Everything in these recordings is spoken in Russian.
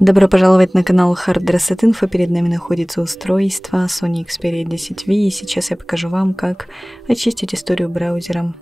Добро пожаловать на канал Hard Reset Info. Перед нами находится устройство Sony Xperia 10V. И сейчас я покажу вам, как очистить историю браузера.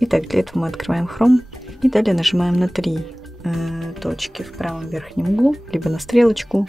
Итак, для этого мы открываем Chrome и далее нажимаем на три э, точки в правом верхнем углу, либо на стрелочку,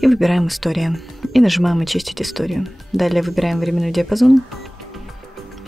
и выбираем «История». И нажимаем «Очистить историю». Далее выбираем временной диапазон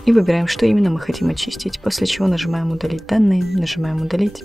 и выбираем, что именно мы хотим очистить, после чего нажимаем «Удалить данные», нажимаем «Удалить»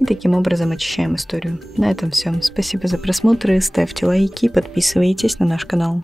и таким образом очищаем историю. На этом все. Спасибо за просмотр, ставьте лайки, подписывайтесь на наш канал.